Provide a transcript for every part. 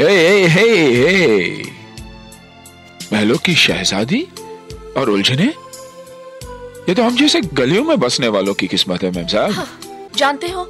हे हे हे हे महलों की शहजादी और उलझने? ये तो हम जैसे गलियों में बसने वालों की किस्मत है मैम साहब हाँ, जानते हो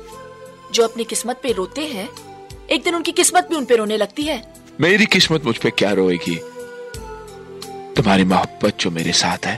जो अपनी किस्मत पे रोते हैं एक दिन उनकी किस्मत भी उन पे रोने लगती है। मेरी किस्मत मुझ पे क्या रोएगी? तुम्हारी मोहब्बत जो मेरे साथ है।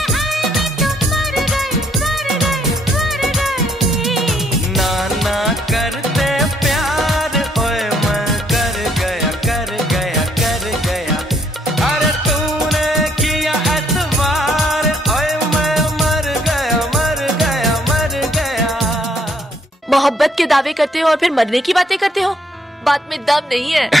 के दावे करते हो और फिर मरने की बातें करते हो? बात में दम नहीं है।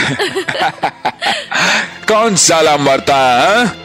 कौन साला मरता है हाँ?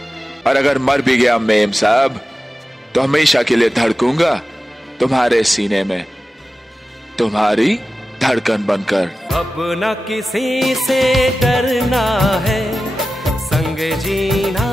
और अगर मर भी गया मेम साहब तो हमेशा के लिए धड़कूँगा तुम्हारे सीने में। तुम्हारी धड़कन बनकर। अब न किसी से डरना है संग जीना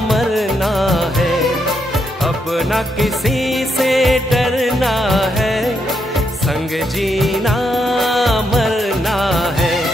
मरना है। अब न किसी से संग जीना मरना है।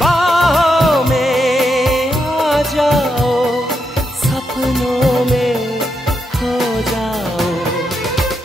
बाहों में आ जाओ सपनों में खो जाओ।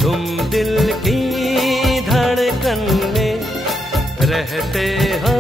तुम दिल की धड़कन में रहते हो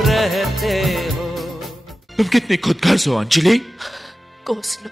रहते हो। तुम कितनी खुदगर्ज हो अंजलि? कोस लो।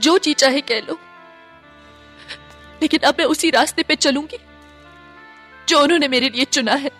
जो जी चाहे कह लो। लेकिन अब मैं उसी रास्ते पे चलूँगी। जो उन्होंने मेरे लिए चुना है।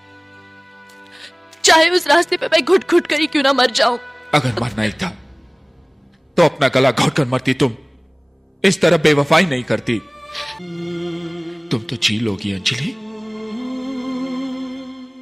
चाहे उस रास्ते पे मैं घुट घुट कर ही क्यों ना मर जाऊँ। अगर मरना ही था तो अपना गला घोट कर मरती तुम। इस तरह बेवफाई नहीं करती। तुम तो जी लोगी अंजलि।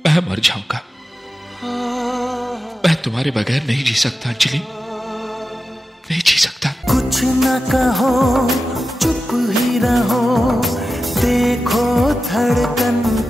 मैं मर जाऊँगा। मैं तुम्हारे बगैर नहीं जी सकता अंजलि। नहीं जी सकता। कुछ न कहो चुप ही रहो।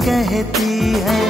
कहती है,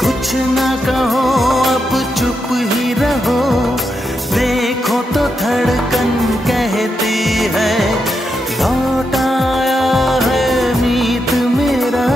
कुछ न कहो, अब चुप ही रहो। देखो तो धड़कन कहती है, लौट आया है मीत मेरा,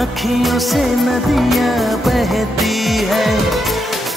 अखियों से नदियाँ बहती है।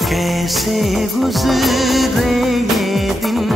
कैसे गुजरे ये दिन?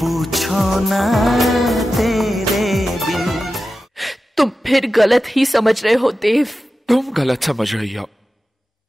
पूछो ना। फिर गलत ही समझ रहे हो, देव? तुम गलत समझ रही हो।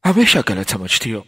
हमेशा गलत समझती हो।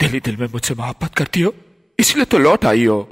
दिल दिल में मुझसे मोहब्बत करती हो, इसलिए तो लौट आई हो।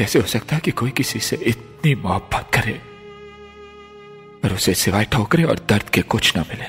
कैसे हो सकता है कि कोई किसी से इतनी मोहब्बत करे और उसे सिवाय ठोकरे और दर्द के कुछ ना मिले।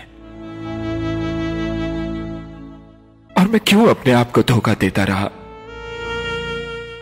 और मैं क्यों अपने आप को धोखा देता रहा?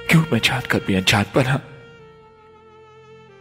क्यों मैं जान कर भी अनजान बना?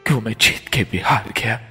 क्यों मैं जीत के भी हार गया?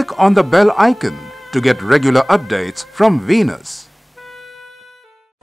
Click on the bell icon to get regular updates from Venus.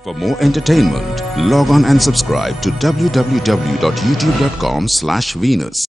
For more entertainment, log on and subscribe to www.youtube.com slash Venus.